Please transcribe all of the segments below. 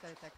Tak.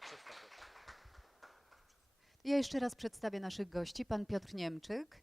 Ja jeszcze raz przedstawię naszych gości. Pan Piotr Niemczyk,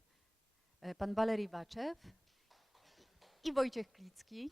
e, pan Walerii Waczew i Wojciech Klicki.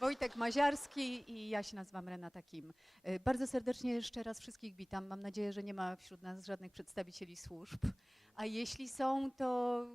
Wojtek Maziarski i ja się nazywam Renata Kim. E, Bardzo serdecznie jeszcze raz wszystkich witam. Mam nadzieję, że nie ma wśród nas żadnych przedstawicieli służb. A jeśli są, to,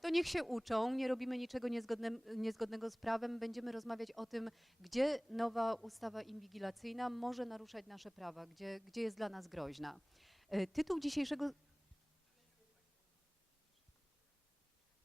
to niech się uczą. Nie robimy niczego niezgodnem, niezgodnego z prawem. Będziemy rozmawiać o tym, gdzie nowa ustawa inwigilacyjna może naruszać nasze prawa, gdzie, gdzie jest dla nas groźna. E, Tytuł dzisiejszego.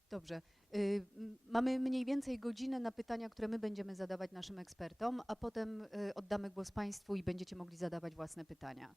Dobrze. M, Mamy mniej więcej godzinę na pytania, które my będziemy zadawać naszym ekspertom, a potem y, oddamy głos Państwu i będziecie mogli zadawać własne pytania.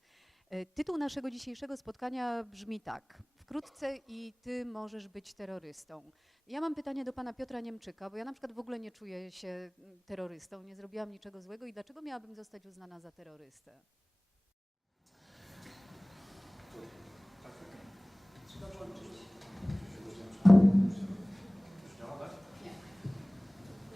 Y, Tytuł naszego dzisiejszego spotkania brzmi tak. Wkrótce i ty możesz być terrorystą. Ja mam pytanie do pana Piotra Niemczyka, bo ja na przykład w ogóle nie czuję się mm, terrorystą, nie zrobiłam niczego złego i dlaczego miałabym zostać uznana za terrorystę?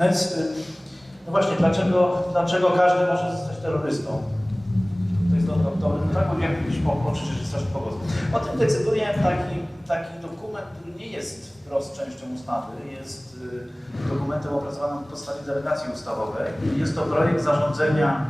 Więc, y, no właśnie, dlaczego, dlaczego każdy może zostać terrorystą? To jest dobry, dobry tak mówiłem kiedyś po, po że pogłos. O tym decyduje taki, taki dokument, który nie jest wprost częścią ustawy, jest y, dokumentem opracowanym na podstawie delegacji ustawowej. Jest to projekt zarządzenia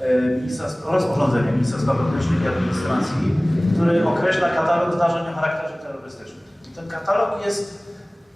y, ministra, rozporządzenia Ministra Spraw Wewnętrznych i Administracji, który określa katalog zdarzeń o charakterze terrorystycznym. I ten katalog jest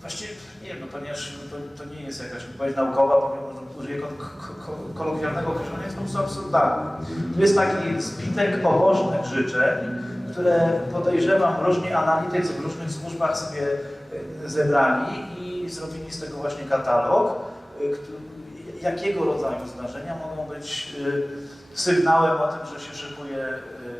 Właściwie nie wiem, no ponieważ to, to nie jest jakaś wypowiedź naukowa, powiem, że użyję ko- ko- ko- kolokwialnego określenia, jest po prostu absurdalne. Tu jest taki zbitek pobożnych życzeń, które podejrzewam różni analitycy w różnych służbach sobie e, zebrali i zrobili z tego właśnie katalog, e, jakiego rodzaju zdarzenia mogą być e, sygnałem o tym, że się szykuje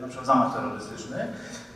na przykład zamach terrorystyczny.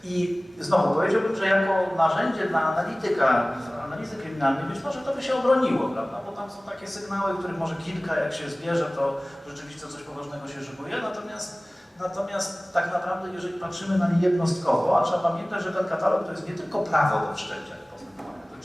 I znowu powiedziałbym, że jako narzędzie dla analityka, analizy kryminalnej być może to by się obroniło, prawda? Bo tam są takie sygnały, których może kilka, jak się zbierze, to rzeczywiście coś poważnego się szykuje. Natomiast, natomiast tak naprawdę, jeżeli patrzymy na nie jednostkowo, a trzeba pamiętać, że ten katalog to jest nie tylko prawo do wszczęcia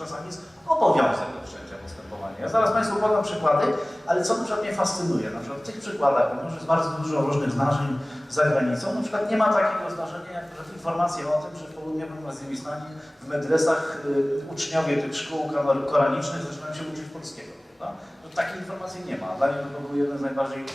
czasami jest obowiązek do wszczęcia postępowania. Ja zaraz Państwu podam przykłady, ale co na przykład mnie fascynuje, na przykład w tych przykładach, ponieważ jest bardzo dużo różnych zdarzeń za granicą, na przykład nie ma takiego zdarzenia jak informacja o tym, że w południowym Azjawistanie w medresach y, uczniowie tych szkół kor- koranicznych zaczynają się uczyć polskiego. prawda? No, takiej informacji nie ma. Dla mnie to był jeden z najbardziej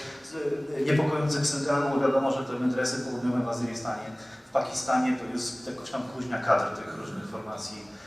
y, niepokojących sygnałów, wiadomo, że te medresy południowe w Azjawistanie, w Pakistanie to jest jakoś tam kuźnia kadr tych różnych formacji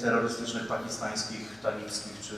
terrorystycznych pakistańskich, talibskich czy,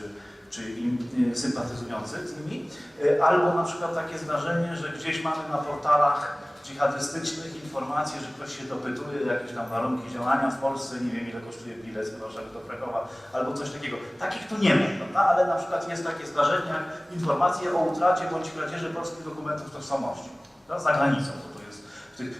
czy im, y, sympatyzujących z nimi. Y, Albo na przykład takie zdarzenie, że gdzieś mamy na portalach dżihadystycznych informacje, że ktoś się dopytuje jakieś tam warunki działania w Polsce, nie wiem ile kosztuje bilet z Warszawy do Krakowa, albo coś takiego. Takich tu nie ma, prawda? Ale na przykład jest takie zdarzenie jak informacje o utracie bądź kradzieży polskich dokumentów tożsamości. Prawda? Za granicą to, to jest.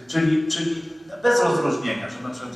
Czyli, czyli bez rozróżnienia, że na przykład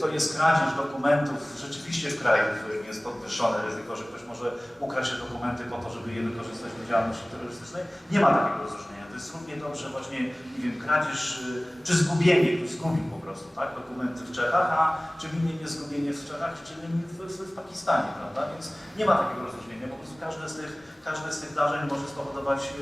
to jest kradzież dokumentów rzeczywiście w kraju, w którym jest podwyższone ryzyko, że ktoś może ukraść dokumenty po to, żeby je wykorzystać w działalności terrorystycznej. Nie ma takiego rozróżnienia. Równie dobrze właśnie, nie wiem, kradzież y, czy zgubienie, ktoś zgubił po prostu, tak, dokumenty w Czechach, a czym innym jest zgubienie w Czechach, czym innym w, w, w Pakistanie, prawda? Więc nie ma takiego rozróżnienia. Po prostu każde z tych, każde z tych zdarzeń może spowodować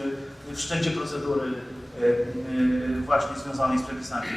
y, wszczęcie procedury y, y, właśnie związanej z przepisami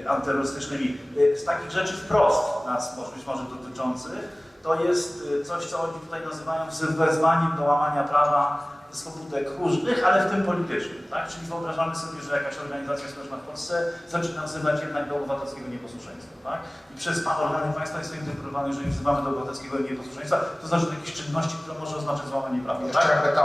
y, antyterrorystycznymi. Y, Z takich rzeczy wprost nas może być może dotyczących, to jest y, coś, co oni tutaj nazywają wezwaniem do łamania prawa swobódek różnych, ale w tym politycznym. Tak? Czyli wyobrażamy sobie, że jakaś organizacja społeczna w Polsce zaczyna wzywać jednak do obywatelskiego nieposłuszeństwa. Tak? I przez organy państwa jest to interpretowane, jeżeli wzywamy do obywatelskiego nieposłuszeństwa, to znaczy do jakiejś czynności, która może oznaczać złamanie prawa. Jeszcze Tak? jakby ta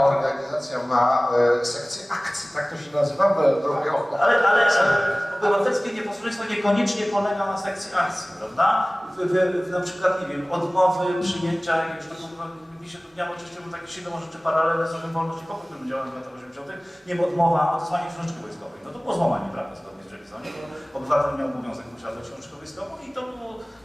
organizacja ma e, sekcję akcji, tak to się nazywa w Europie. Ale, ale, ale obywatelskie nieposłuszeństwo niekoniecznie polega na sekcji akcji, prawda? W, w, w, na przykład, nie wiem, odmowy przyjęcia jakiegoś dokumentu, mi się tu ja oczywiście takie silne rzeczy paralelne z ruchem wolności i pokój, którym działałem w latach 80., nie odmowa odesłania książki wojskowej. No to było złamanie prawa zgodnie z przepisami, bo obywatel miał obowiązek posiadać książkę wojskową i to było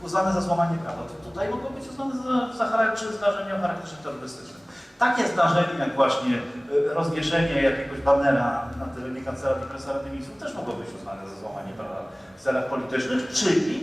uznane za złamanie prawa. To tutaj mogło być uznane za, za charakter, zdarzenie o charakterze terrorystycznym. Takie zdarzenie jak właśnie y, rozwieszenie jakiegoś banera na terenie Kancelarii Prezesa Ministrów też mogło być uznane za złamanie prawa w celach politycznych, czyli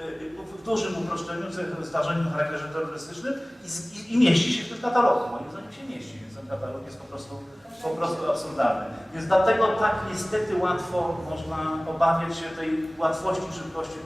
y, dużym uproszczeniu, zdarzeniu o charakterze terrorystycznym i, i, i mieści się w tym katalogu. Moim zdaniem się mieści, więc ten katalog jest po prostu, po prostu absurdalny. Więc dlatego tak niestety łatwo można obawiać się tej łatwości, szybkości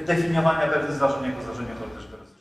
y, definiowania pewnych zdarzeń jako zdarzenia o charakterze terrorystycznym.